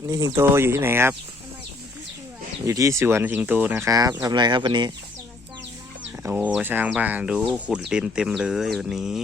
นี่สิงโตอยู่ที่ไหนครับจะมาอีที่สวนอยู่ที่สวนสิงโตนะครับทำอะไรครับวันนี้จะมาสร้างบ้านโอ้ช่างบ้านดูขุดดินเต็มเลยวันนี้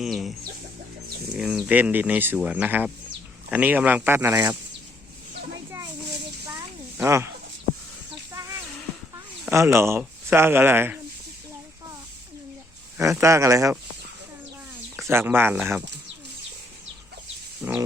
ยังเล่นดินในสวนนะครับ อันนี้กำลังปั้นอะไรครับไม่ใช่ไม่ได้ปั้นอ๋อเขาสร้างไม่ได้ปั้นอ้าวเหรอสร้างอะไรมันคิดแล้วก็นั่นแหละฮะสร้างอะไรครับ สร้างบ้านสร้างบ้านเหรอครับโอ้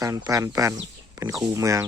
ปั้นปั้นปั้นเป็นครูเมือง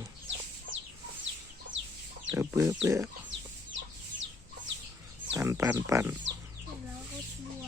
เปื้อเปื้อเปื้อปั้นปั้นปั้นเสร็จแล้วก็ชัว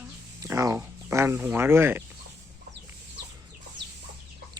เอาปั้นหัวด้วย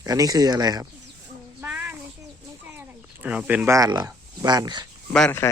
อันนี้คืออะไรครับเออบ้านไม่ใช่ไม่ใช่อะไรเราเป็นบ้านเหรอ บ้าน บ้านใคร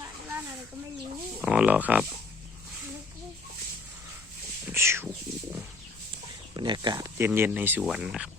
บ้านบ้านอะไรก็ไม่รู้อ๋อเหรอครับไม่รู้ชูบรรยากาศเย็นๆในสวนนะครับ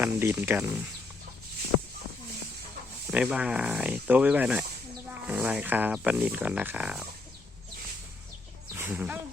ปั้นดินกันบ๊ายบาย โต๊ะบ๊ายบายหน่อยธรรมดาบ๊ายบายครับ ปั้นดินก่อนนะครับต้อง